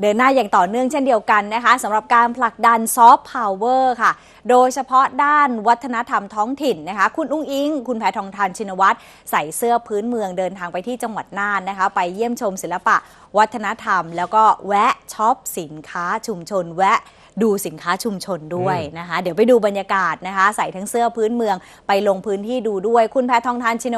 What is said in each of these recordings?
เดินหน้าอย่างต่อเนื่องเช่นเดียวกันนะคะสำหรับการผลักดันซอฟต์พาวเวอร์ค่ะ โดยเฉพาะด้านวัฒนธรรมท้องถิ่นนะคะ คุณอุ้งอิง คุณแพทองทานชินวัตรใส่เสื้อพื้นเมืองเดินทางไปที่จังหวัดน่านนะคะ ไปเยี่ยมชมศิลปะ วัฒนธรรม แล้วก็แวะช็อปสินค้าชุมชน แวะดูสินค้าชุมชนด้วยนะคะ เดี๋ยวไปดูบรรยากาศนะคะ ใส่ทั้งเสื้อพื้นเมืองไปลงพื้นที่ดูด้วย คุณแพทองทานชิน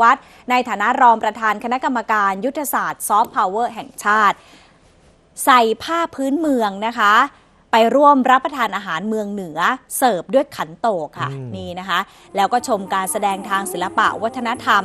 วัตรในฐานะรองประธานคณะกรรมการยุทธศาสตร์ซอฟต์พาวเวอร์แห่งชาติ ใส่ผ้าพื้นเมืองนะคะ ไปร่วมรับประทานอาหารเมืองเหนือ เสิร์ฟด้วยขันโตกค่ะอืมนี่นะคะ แล้วก็ชมการแสดงทางศิลปะวัฒนธรรม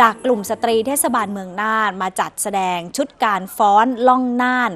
จากกลุ่มสตรีเทศบาลเมืองน่าน มาจัดแสดงชุดการฟ้อนล่องน่าน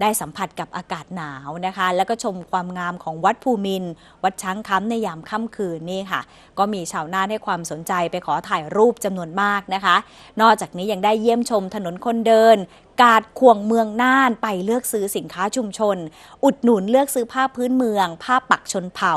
ได้สัมผัสกับอากาศหนาวนะคะ แล้วก็ชมความงามของวัดภูมิน วัดช้างค้ำในยามค่ำคืนนี่ค่ะ ก็มีชาวนาให้ความสนใจไปขอถ่ายรูปจำนวนมากนะคะ นอกจากนี้ยังได้เยี่ยมชมถนนคนเดิน กาดข่วงเมืองน่านไปเลือกซื้อสินค้าชุมชน อุดหนุนเลือกซื้อผ้าพื้นเมือง ผ้าปักชนเผ่า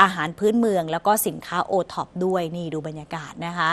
อาหารพื้นเมือง แล้วก็สินค้าโอท็อปด้วยนี่ดูบรรยากาศนะคะ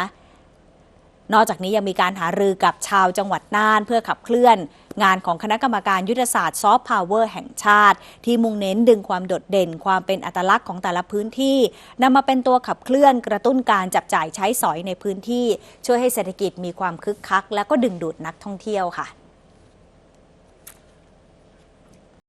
นอกจากนี้ยังมีการหารือกับชาวจังหวัดน่าน เพื่อขับเคลื่อน งานของคณะกรรมการยุทธศาสตร์ซอฟต์พาวเวอร์แห่งชาติ ที่มุ่งเน้นดึงความโดดเด่นความเป็นอัตลักษณ์ของแต่ละพื้นที่นำมาเป็นตัวขับเคลื่อนกระตุ้นการจับจ่ายใช้สอยในพื้นที่ ช่วยให้เศรษฐกิจมีความคึกคัก และก็ดึงดูดนักท่องเที่ยวค่ะ